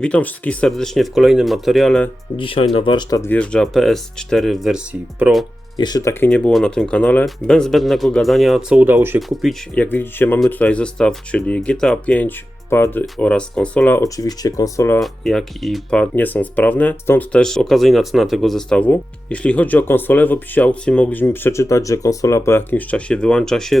Witam wszystkich serdecznie w kolejnym materiale. Dzisiaj na warsztat wjeżdża PS4 w wersji Pro. Jeszcze takiej nie było na tym kanale. Bez zbędnego gadania, co udało się kupić. Jak widzicie, mamy tutaj zestaw, czyli GTA 5, pad oraz konsola. Oczywiście konsola, jak i pad nie są sprawne, stąd też okazyjna cena tego zestawu. Jeśli chodzi o konsolę, w opisie aukcji mogliśmy przeczytać, że konsola po jakimś czasie wyłącza się,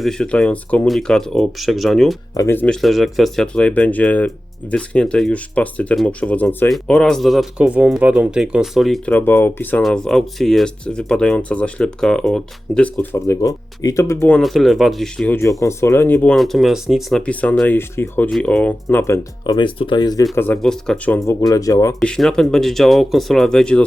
wyświetlając komunikat o przegrzaniu, a więc myślę, że kwestia tutaj będzie wyschniętej już pasty termoprzewodzącej oraz dodatkową wadą tej konsoli, która była opisana w aukcji jest wypadająca zaślepka od dysku twardego. I to by było na tyle wad, jeśli chodzi o konsolę. Nie było natomiast nic napisane, jeśli chodzi o napęd. A więc tutaj jest wielka zagwozdka, czy on w ogóle działa. Jeśli napęd będzie działał, konsola wejdzie do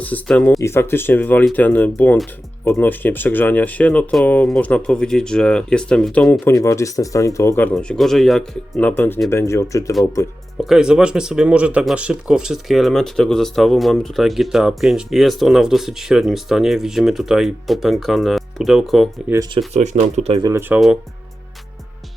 systemu i faktycznie wywali ten błąd odnośnie przegrzania się, no to można powiedzieć, że jestem w domu, ponieważ jestem w stanie to ogarnąć. Gorzej jak napęd nie będzie odczytywał płyt. Ok, zobaczmy sobie może tak na szybko wszystkie elementy tego zestawu. Mamy tutaj GTA 5. Jest ona w dosyć średnim stanie. Widzimy tutaj popękane pudełko. Jeszcze coś nam tutaj wyleciało.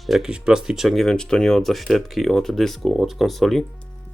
Jakiś plasticzek, nie wiem czy to nie od zaślepki, od dysku, od konsoli.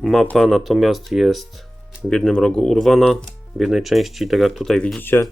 Mapa natomiast jest w jednym rogu urwana, w jednej części, tak jak tutaj widzicie.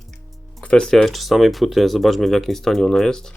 Kwestia jeszcze samej płyty, zobaczmy w jakim stanie ona jest.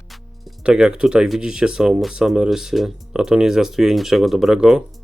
Tak jak tutaj widzicie są same rysy, a to nie zwiastuje niczego dobrego.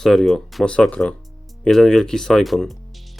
Serio, masakra. Jeden wielki Saikon.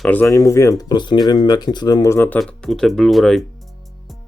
Aż za nie mówiłem, po prostu nie wiem jakim cudem można tak płytę Blu-ray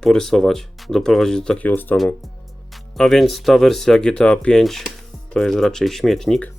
porysować, doprowadzić do takiego stanu. A więc ta wersja GTA 5 to jest raczej śmietnik.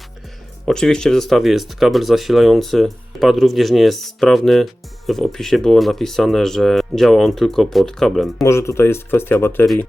Oczywiście w zestawie jest kabel zasilający. Pad również nie jest sprawny. W opisie było napisane, że działa on tylko pod kablem. Może tutaj jest kwestia baterii.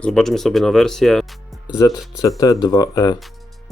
Zobaczymy sobie na wersję ZCT2E.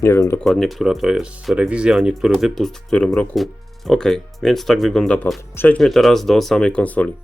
Nie wiem dokładnie, która to jest rewizja, ani który wypust w którym roku. Ok, więc tak wygląda pad. Przejdźmy teraz do samej konsoli.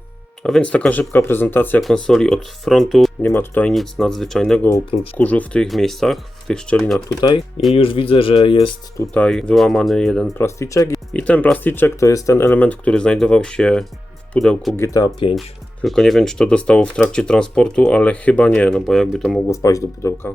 A więc taka szybka prezentacja konsoli od frontu. Nie ma tutaj nic nadzwyczajnego oprócz kurzu w tych miejscach, w tych szczelinach tutaj. I już widzę, że jest tutaj wyłamany jeden plasticzek. I ten plasticzek to jest ten element, który znajdował się w pudełku GTA 5. Tylko nie wiem, czy to dostało w trakcie transportu, ale chyba nie, no bo jakby to mogło wpaść do pudełka.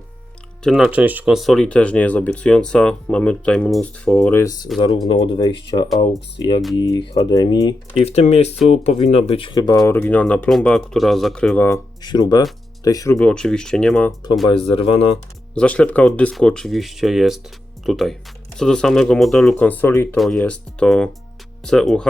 Tylna część konsoli też nie jest obiecująca. Mamy tutaj mnóstwo rys, zarówno od wejścia AUX, jak i HDMI. I w tym miejscu powinna być chyba oryginalna plomba, która zakrywa śrubę. Tej śruby oczywiście nie ma, plomba jest zerwana. Zaślepka od dysku oczywiście jest tutaj. Co do samego modelu konsoli, to jest to CUH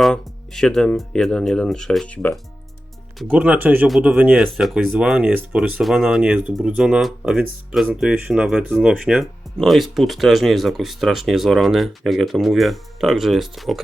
7116B. Górna część obudowy nie jest jakoś zła, nie jest porysowana, nie jest ubrudzona, a więc prezentuje się nawet znośnie. No i spód też nie jest jakoś strasznie zorany, jak ja to mówię, także jest ok.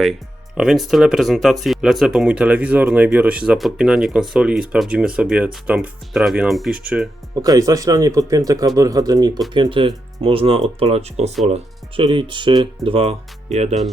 A więc tyle prezentacji. Lecę po mój telewizor, no i biorę się za podpinanie konsoli i sprawdzimy sobie, co tam w trawie nam piszczy. Ok, zasilanie podpięte, kabel HDMI podpięty, można odpalać konsolę. Czyli 3, 2, 1.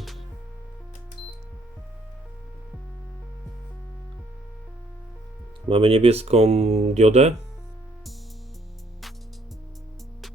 Mamy niebieską diodę.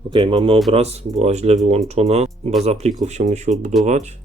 Ok, mamy obraz, była źle wyłączona. Baza plików się musi odbudować.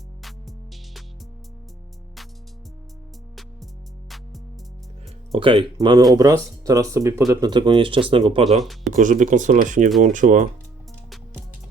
Ok, mamy obraz. Teraz sobie podepnę tego nieszczęsnego pada. Tylko żeby konsola się nie wyłączyła.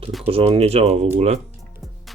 Tylko, że on nie działa w ogóle.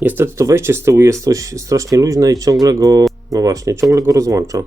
Niestety to wejście z tyłu jest coś strasznie luźne i ciągle go, no właśnie, ciągle go rozłącza.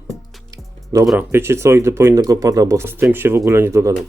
Dobra, wiecie co, idę po innego pada, bo z tym się w ogóle nie dogadam.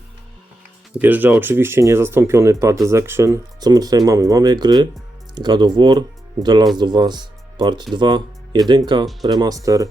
Wjeżdża oczywiście niezastąpiony pad z Action. Co my tutaj mamy? Mamy gry God of War, The Last of Us Part 2, 1, Remaster,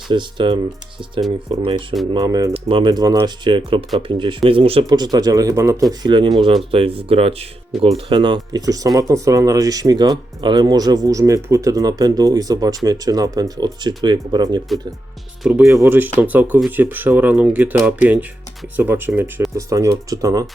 System, System Information, mamy, mamy 12.50, więc muszę poczytać, ale chyba na tę chwilę nie można tutaj wgrać Goldhena. I cóż, sama konsola na razie śmiga, ale może włóżmy płytę do napędu i zobaczmy, czy napęd odczytuje poprawnie płyty. Spróbuję włożyć tą całkowicie przeoraną GTA 5 i zobaczymy, czy zostanie odczytana.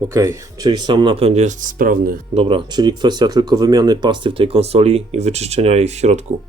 Ok, czyli sam napęd jest sprawny. Dobra, czyli kwestia tylko wymiany pasty w tej konsoli i wyczyszczenia jej w środku.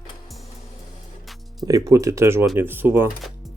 No i płyty też ładnie wysuwa,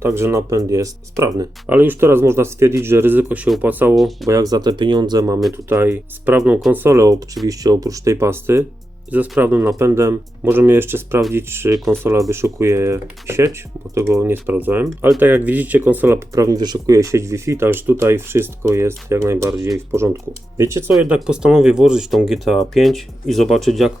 także napęd jest sprawny. Ale już teraz można stwierdzić, że ryzyko się opłacało, bo jak za te pieniądze mamy tutaj sprawną konsolę, oczywiście oprócz tej pasty, ze sprawnym napędem. Możemy jeszcze sprawdzić, czy konsola wyszukuje sieć, bo tego nie sprawdzałem. Ale tak jak widzicie, konsola poprawnie wyszukuje sieć Wi-Fi, także tutaj wszystko jest jak najbardziej w porządku. Wiecie co, jednak postanowię włożyć tą GTA 5 i zobaczyć, jak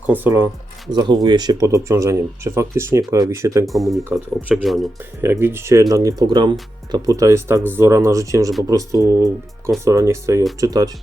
konsola zachowuje się pod obciążeniem. Czy faktycznie pojawi się ten komunikat o przegrzaniu. Jak widzicie, jednak nie pogram. Ta płyta jest tak zorana życiem, że po prostu konsola nie chce jej odczytać.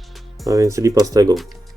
A więc lipa z tego.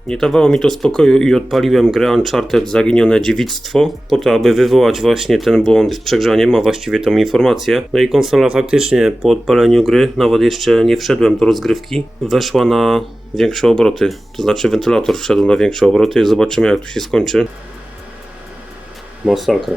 Nie dawało mi to spokoju i odpaliłem grę Uncharted Zaginione Dziewictwo po to, aby wywołać właśnie ten błąd z przegrzaniem, a właściwie tą informację. No i konsola faktycznie po odpaleniu gry, nawet jeszcze nie wszedłem do rozgrywki, weszła na większe obroty. To znaczy wentylator wszedł na większe obroty. Zobaczymy jak to się skończy. Masakra.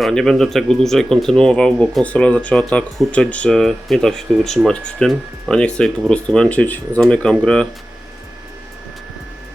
Dobra, nie będę tego dłużej kontynuował, bo konsola zaczęła tak huczeć, że nie da się tu wytrzymać przy tym, a nie chcę jej po prostu męczyć. Zamykam grę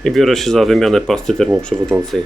i biorę się za wymianę pasty termoprzewodzącej.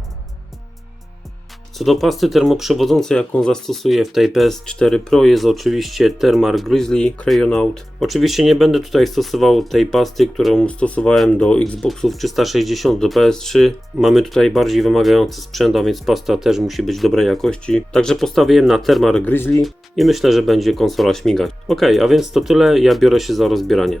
Do pasty termoprzewodzącej, jaką zastosuję w tej PS4 Pro jest oczywiście Thermar Grizzly Crayonaut. Oczywiście nie będę tutaj stosował tej pasty, którą stosowałem do Xboxów 360 do PS3. Mamy tutaj bardziej wymagający sprzęt, a więc pasta też musi być dobrej jakości. Także postawiłem na Thermar Grizzly i myślę, że będzie konsola śmigać. Ok, a więc to tyle, ja biorę się za rozbieranie.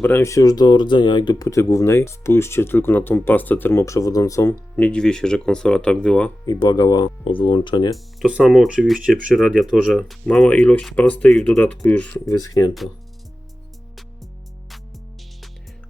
Dobrałem się już do rdzenia jak do płyty głównej. Spójrzcie tylko na tą pastę termoprzewodzącą. Nie dziwię się, że konsola tak wyła i błagała o wyłączenie. To samo oczywiście przy radiatorze. Mała ilość pasty i w dodatku już wyschnięta.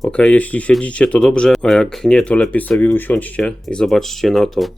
Ok, jeśli siedzicie to dobrze, a jak nie to lepiej sobie usiądźcie i zobaczcie na to,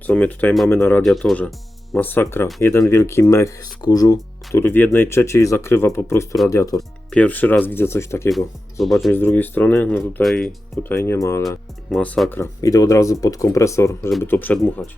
co my tutaj mamy na radiatorze. Masakra. Jeden wielki mech z kurzu, który w jednej trzeciej zakrywa po prostu radiator. Pierwszy raz widzę coś takiego. Zobaczmy z drugiej strony. No tutaj, tutaj nie ma, ale masakra. Idę od razu pod kompresor, żeby to przedmuchać.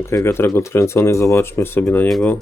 Ok, wiatrak odkręcony, zobaczmy sobie na niego.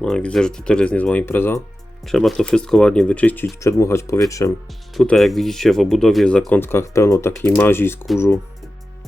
No widzę, że tutaj jest niezła impreza. Trzeba to wszystko ładnie wyczyścić, przedmuchać powietrzem. Tutaj jak widzicie w obudowie, w zakątkach pełno takiej mazi z kurzu.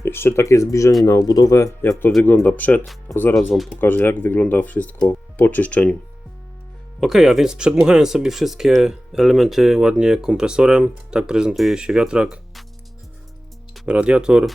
Jeszcze takie zbliżenie na obudowę, jak to wygląda przed, a zaraz Wam pokażę jak wygląda wszystko po czyszczeniu. Ok, a więc przedmuchałem sobie wszystkie elementy ładnie kompresorem. Tak prezentuje się wiatrak, radiator.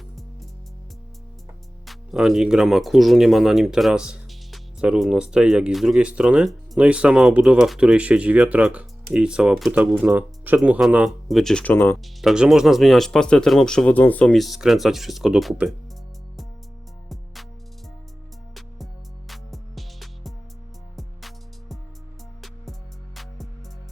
Ani grama kurzu nie ma na nim teraz, zarówno z tej jak i z drugiej strony. No i sama obudowa, w której siedzi wiatrak i cała płyta główna przedmuchana, wyczyszczona. Także można zmieniać pastę termoprzewodzącą i skręcać wszystko do kupy.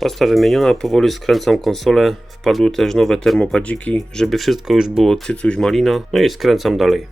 Pasta wymieniona, powoli skręcam konsolę. Wpadły też nowe termopadziki, żeby wszystko już było cycuś malina. No i skręcam dalej.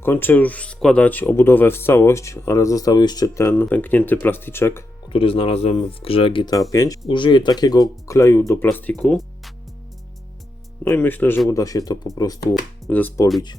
Kończę już składać obudowę w całość, ale został jeszcze ten pęknięty plasticzek, który znalazłem w grze GTA 5. Użyję takiego kleju do plastiku. No i myślę, że uda się to po prostu zespolić.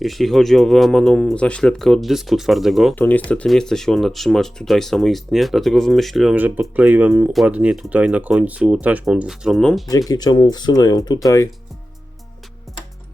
Jeśli chodzi o wyłamaną zaślepkę od dysku twardego, to niestety nie chce się ona trzymać tutaj samoistnie, dlatego wymyśliłem, że podkleiłem ładnie tutaj na końcu taśmą dwustronną, dzięki czemu wsunę ją tutaj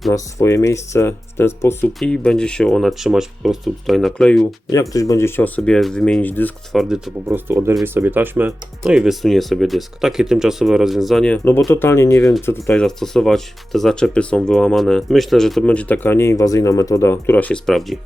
na swoje miejsce w ten sposób i będzie się ona trzymać po prostu tutaj na kleju. Jak ktoś będzie chciał sobie wymienić dysk twardy, to po prostu oderwie sobie taśmę, no i wysunie sobie dysk. Takie tymczasowe rozwiązanie, no bo totalnie nie wiem co tutaj zastosować. Te zaczepy są wyłamane. Myślę, że to będzie taka nieinwazyjna metoda, która się sprawdzi.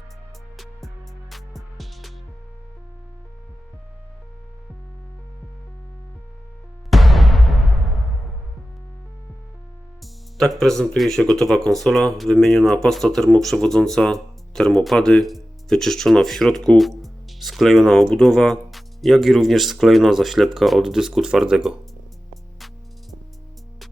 Tak prezentuje się gotowa konsola, wymieniona pasta termoprzewodząca, termopady, wyczyszczona w środku, sklejona obudowa, jak i również sklejona zaślepka od dysku twardego.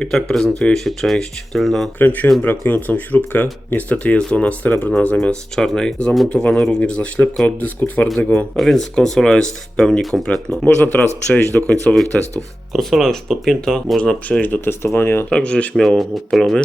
I tak prezentuje się część tylna. Kręciłem brakującą śrubkę. Niestety jest ona srebrna zamiast czarnej. Zamontowana również zaślepka od dysku twardego, a więc konsola jest w pełni kompletna. Można teraz przejść do końcowych testów. Konsola już podpięta, można przejść do testowania, także śmiało odpalamy.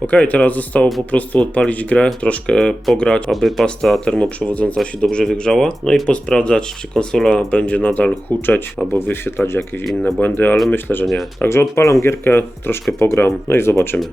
Ok, teraz zostało po prostu odpalić grę, troszkę pograć, aby pasta termoprzewodząca się dobrze wygrzała. No i posprawdzać, czy konsola będzie nadal huczeć albo wyświetlać jakieś inne błędy, ale myślę, że nie. Także odpalam gierkę, troszkę pogram, no i zobaczymy.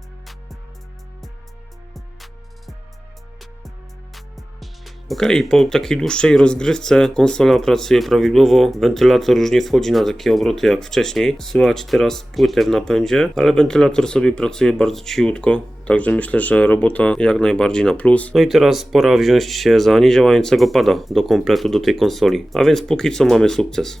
Ok, po takiej dłuższej rozgrywce konsola pracuje prawidłowo, wentylator już nie wchodzi na takie obroty jak wcześniej. Słychać teraz płytę w napędzie, ale wentylator sobie pracuje bardzo cichutko. Także myślę, że robota jak najbardziej na plus. No i teraz pora wziąć się za niedziałającego pada do kompletu do tej konsoli. A więc póki co mamy sukces.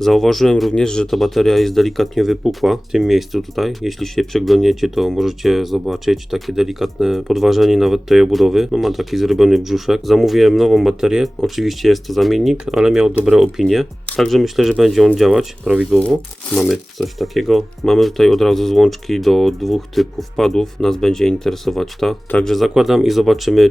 Zauważyłem również, że ta bateria jest delikatnie wypukła w tym miejscu tutaj. Jeśli się przeglądniecie, to możecie zobaczyć takie delikatne podważenie nawet tej obudowy. No ma taki zrobiony brzuszek. Zamówiłem nową baterię. Oczywiście jest to zamiennik, ale miał dobre opinie. Także myślę, że będzie on działać prawidłowo. Mamy coś takiego. Mamy tutaj od razu złączki do dwóch typów padów. Nas będzie interesować ta. Także zakładam i zobaczymy,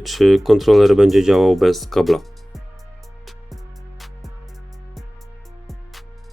czy kontroler będzie działał bez kabla.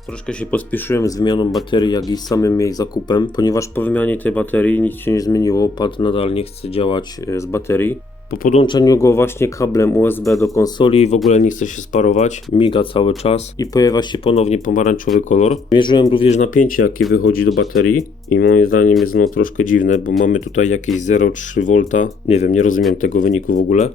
Troszkę się pospieszyłem z wymianą baterii, jak i samym jej zakupem, ponieważ po wymianie tej baterii nic się nie zmieniło, pad nadal nie chce działać e, z baterii. Po podłączeniu go właśnie kablem USB do konsoli w ogóle nie chce się sparować, miga cały czas i pojawia się ponownie pomarańczowy kolor. Mierzyłem również napięcie jakie wychodzi do baterii i moim zdaniem jest ono troszkę dziwne, bo mamy tutaj jakieś 0,3 V. Nie wiem, nie rozumiem tego wyniku w ogóle,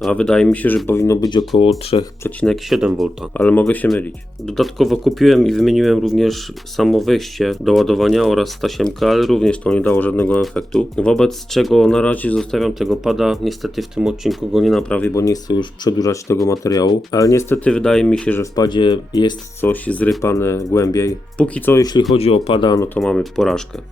a wydaje mi się, że powinno być około 3,7 V, ale mogę się mylić. Dodatkowo kupiłem i wymieniłem również samo wejście do ładowania oraz tasiemkę, ale również to nie dało żadnego efektu. Wobec czego na razie zostawiam tego pada. Niestety w tym odcinku go nie naprawię, bo nie chcę już przedłużać tego materiału, ale niestety wydaje mi się, że w padzie jest coś zrypane głębiej. Póki co, jeśli chodzi o pada, no to mamy porażkę.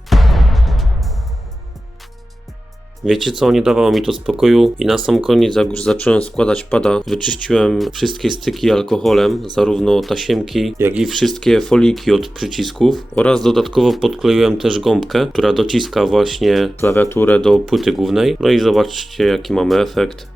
Wiecie co, nie dawało mi to spokoju i na sam koniec, jak już zacząłem składać pada, wyczyściłem wszystkie styki alkoholem, zarówno tasiemki, jak i wszystkie foliki od przycisków oraz dodatkowo podkleiłem też gąbkę, która dociska właśnie klawiaturę do płyty głównej. No i zobaczcie jaki mamy efekt.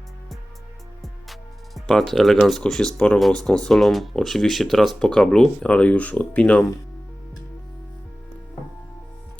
Pad elegancko się sparował z konsolą, oczywiście teraz po kablu, ale już odpinam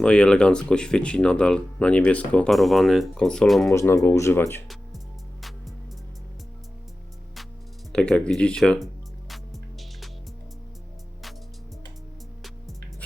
no i elegancko świeci nadal na niebiesko parowany. Konsolą można go używać. Tak jak widzicie.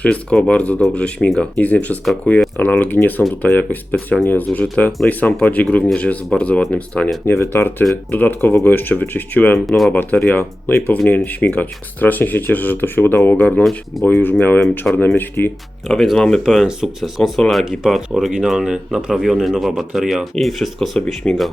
Wszystko bardzo dobrze śmiga, nic nie przeskakuje, analogi nie są tutaj jakoś specjalnie zużyte, no i sam padzik również jest w bardzo ładnym stanie, nie wytarty, dodatkowo go jeszcze wyczyściłem, nowa bateria, no i powinien śmigać. Strasznie się cieszę, że to się udało ogarnąć, bo już miałem czarne myśli, a więc mamy pełen sukces. Konsola jak i pad. Oryginalny, naprawiony, nowa bateria. I wszystko sobie śmiga.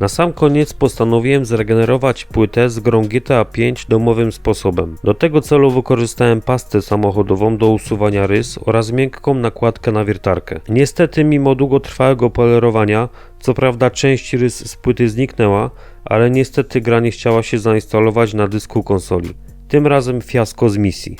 Na sam koniec postanowiłem zregenerować płytę z grą GTA 5 domowym sposobem. Do tego celu wykorzystałem pastę samochodową do usuwania rys oraz miękką nakładkę na wiertarkę. Niestety mimo długotrwałego polerowania, co prawda część rys z płyty zniknęła, ale niestety gra nie chciała się zainstalować na dysku konsoli. Tym razem fiasko z misji.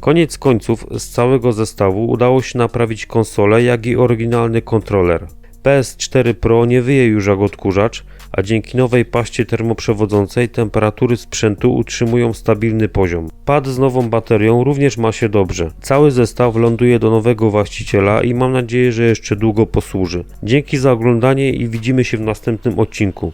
Koniec końców z całego zestawu udało się naprawić konsolę, jak i oryginalny kontroler. PS4 Pro nie wyje już jak odkurzacz, a dzięki nowej paście termoprzewodzącej temperatury sprzętu utrzymują stabilny poziom. Pad z nową baterią również ma się dobrze. Cały zestaw ląduje do nowego właściciela i mam nadzieję, że jeszcze długo posłuży. Dzięki za oglądanie i widzimy się w następnym odcinku.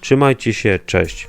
Trzymajcie się, cześć.